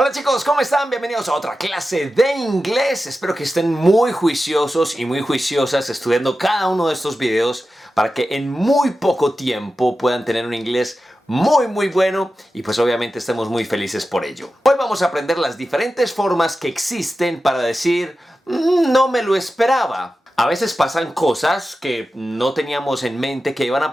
Hola chicos, ¿cómo están? Bienvenidos a otra clase de inglés. Espero que estén muy juiciosos y muy juiciosas estudiando cada uno de estos videos para que en muy poco tiempo puedan tener un inglés muy muy bueno y pues obviamente estemos muy felices por ello. Hoy vamos a aprender las diferentes formas que existen para decir mm, no me lo esperaba. A veces pasan cosas que no teníamos en mente que iban a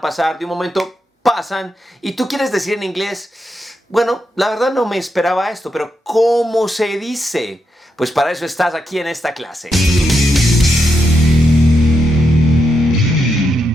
pasar, de un momento pasan y tú quieres decir en inglés bueno, la verdad no me esperaba esto, pero ¿cómo se dice? Pues para eso estás aquí en esta clase.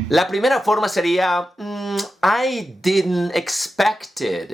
La primera forma sería mm, I didn't expect it.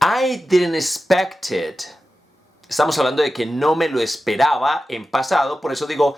I didn't expect it. Estamos hablando de que no me lo esperaba en pasado, por eso digo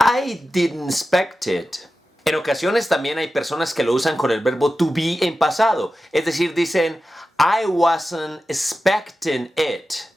I didn't expect it. En ocasiones también hay personas que lo usan con el verbo to be en pasado, es decir, dicen I wasn't expecting it.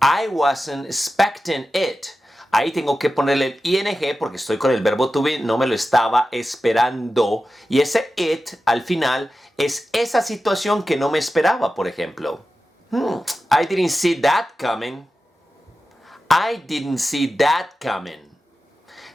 I wasn't expecting it. Ahí tengo que ponerle el ing porque estoy con el verbo to be, no me lo estaba esperando. Y ese it al final es esa situación que no me esperaba, por ejemplo. Hmm, I didn't see that coming. I didn't see that coming.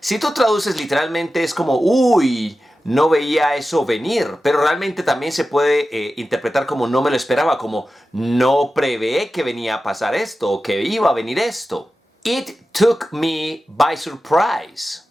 Si tú traduces literalmente es como, uy, no veía eso venir, pero realmente también se puede eh, interpretar como no me lo esperaba, como no prevé que venía a pasar esto o que iba a venir esto. It took me by surprise.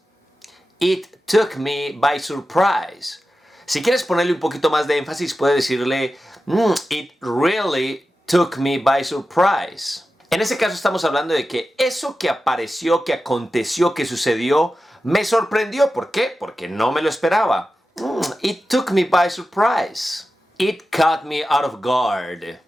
It took me by surprise. Si quieres ponerle un poquito más de énfasis, puedes decirle, mm, it really took me by surprise. En ese caso estamos hablando de que eso que apareció, que aconteció, que sucedió, me sorprendió. ¿Por qué? Porque no me lo esperaba. Mm, it took me by surprise. It caught me out of guard.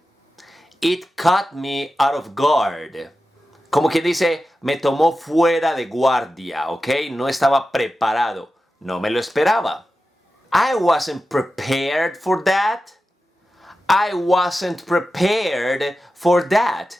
It caught me out of guard. Como quien dice, me tomó fuera de guardia, ¿ok? No estaba preparado. No me lo esperaba. I wasn't prepared for that. I wasn't prepared for that.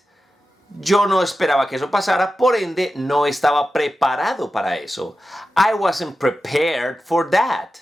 Yo no esperaba que eso pasara, por ende no estaba preparado para eso. I wasn't prepared for that.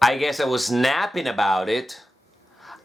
I guess I was napping about it.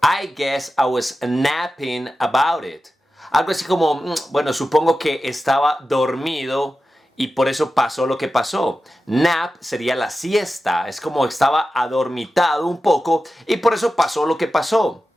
I guess I was napping about it. Algo así como, mm, bueno, supongo que estaba dormido y por eso pasó lo que pasó. Nap sería la siesta, es como estaba adormitado un poco y por eso pasó lo que pasó.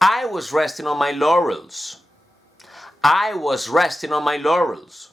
I was resting on my laurels. I was resting on my laurels.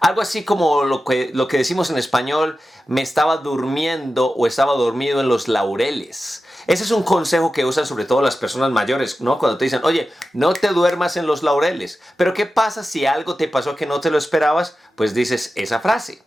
Algo así como lo que, lo que decimos en español, me estaba durmiendo o estaba dormido en los laureles. Ese es un consejo que usan sobre todo las personas mayores, ¿no? Cuando te dicen, oye, no te duermas en los laureles. Pero ¿qué pasa si algo te pasó que no te lo esperabas? Pues dices esa frase.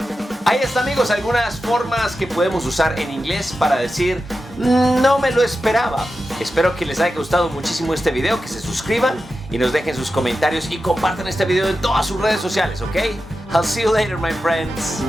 Ahí está amigos, algunas formas que podemos usar en inglés para decir no me lo esperaba. Espero que les haya gustado muchísimo este video, que se suscriban y nos dejen sus comentarios y compartan este video en todas sus redes sociales, ¿ok? I'll see you later, my friends.